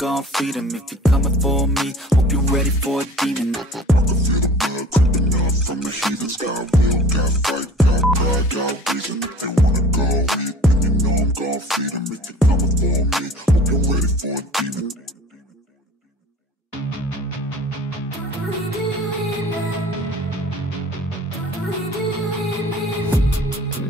gon' feed them If you're coming for me, hope you're ready for a demon. I feel the blood creeping up from the heathens Got will, got fight, got pride, got reason If they wanna go eat, then you. know I'm gon' feed them If you're coming for me, hope you're ready for a demon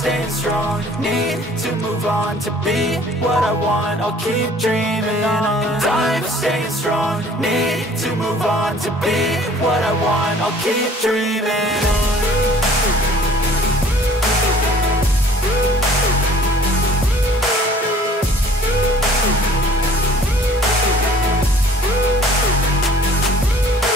staying strong, need to move on to be what I want. I'll keep dreaming on. I'm staying strong, need to move on to be what I want. I'll keep dreaming on